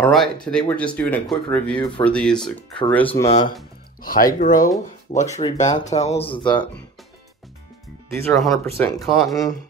All right, today we're just doing a quick review for these Charisma Hygro luxury bath towels. Is that these are 100% cotton,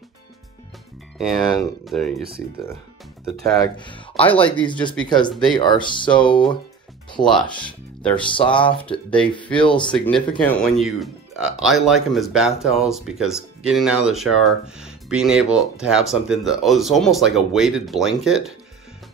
and there you see the the tag. I like these just because they are so plush. They're soft. They feel significant when you. I like them as bath towels because getting out of the shower, being able to have something that oh, it's almost like a weighted blanket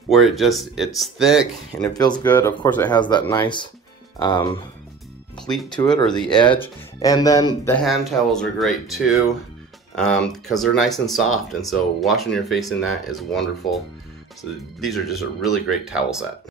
where it just it's thick and it feels good. Of course, it has that nice um, pleat to it or the edge, and then the hand towels are great too because um, they're nice and soft. And so washing your face in that is wonderful. So these are just a really great towel set.